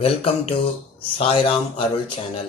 Welcome to Sairam Arul channel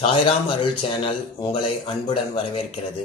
Sairam Arul channel உங்களை அன்புடன் வரவேற்கிறது.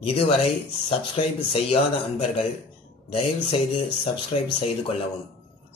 இதுவரை சப்ஸ்கிரைப் செய்யாத அன்பர்கள் தயவு செய்து சப்ஸ்கிரைப் செய்து கொள்ளவும்.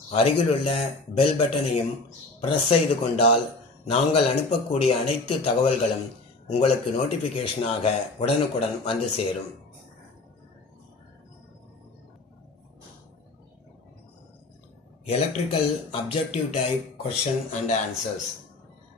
அருகிலுள்ள பெல் பட்டனையும் ப்ரெஸ் செய்து கொண்டால் நாங்கள் அனுப்பக்கூடிய அனைத்து தகவல்களும் உங்களுக்கு நோட்டிஃபிகேஷனாக உடனுக்குடன் வந்து சேரும். Electrical objective type question and answers.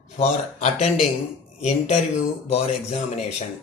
For attending interview bar examination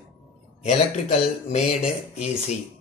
electrical made easy.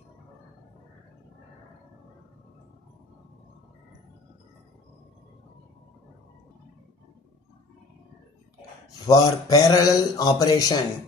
For parallel operation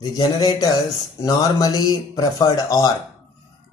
the generators normally preferred are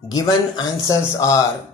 given answers are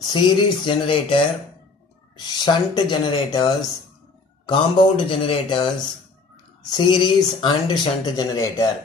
series generator, shunt generators, compound generators, series and shunt generator.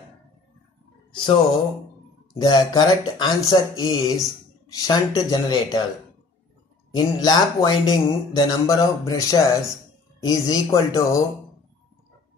So, the correct answer is shunt generator. In lap winding, the number of brushes is equal to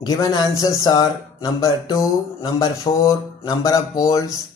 given answers are number 2, number 4, number of poles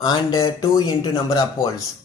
and 2 into number of poles.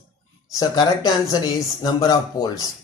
So correct answer is number of poles.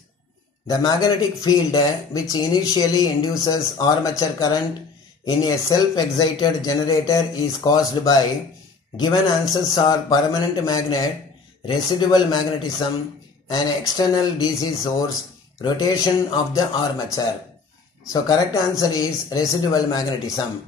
The magnetic field which initially induces armature current in a self-excited generator is caused by given answers are permanent magnet, residual magnetism, an external DC source, rotation of the armature. So correct answer is residual magnetism.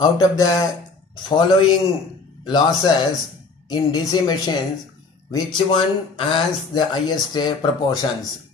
Out of the following losses in DC machines, which one has the highest proportions?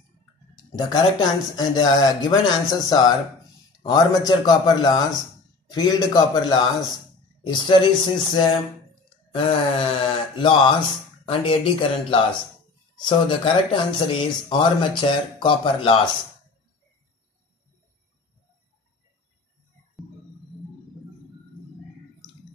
The correct answer and the given answers are armature copper loss, field copper loss, hysteresis uh, uh, loss, and eddy current loss. So the correct answer is armature copper loss.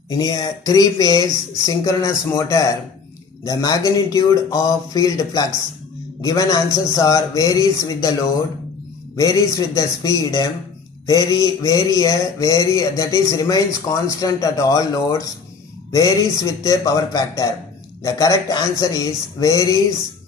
In a three phase synchronous motor, the magnitude of field flux given answers are varies with the load, varies with the speed, um, vary, vary, uh, vary, that is remains constant at all loads, varies with the power factor. The correct answer is varies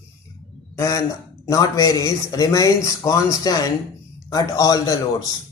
and not varies, remains constant at all the loads.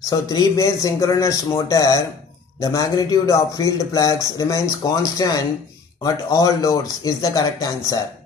So three phase synchronous motor, the magnitude of field flux remains constant at all loads is the correct answer.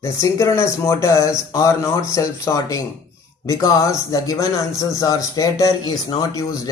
The synchronous motors are not self-starting because the given answers are stator is not used,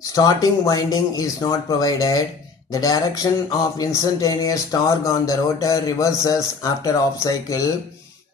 starting winding is not provided, the direction of instantaneous torque on the rotor reverses after off cycle,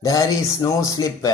there is no slip.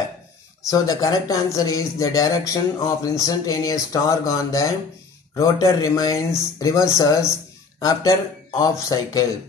So the correct answer is the direction of instantaneous torque on the rotor remains reverses after off cycle.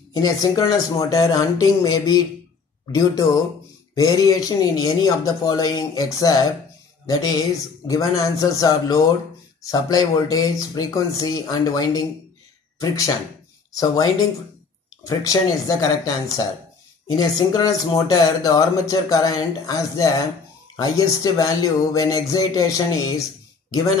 In a synchronous motor, hunting may be due to variation in any of the following except that is given answers are load, supply voltage, frequency and winding friction. So winding friction is the correct answer. In a synchronous motor, the armature current has the highest value when excitation is given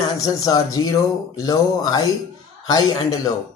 answers are 0, low, high, high and low.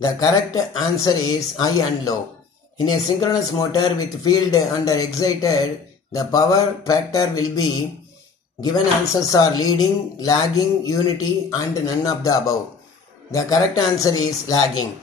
The correct answer is high and low. In a synchronous motor with field under excited, the power factor will be given answers are leading, lagging, unity and none of the above. The correct answer is lagging.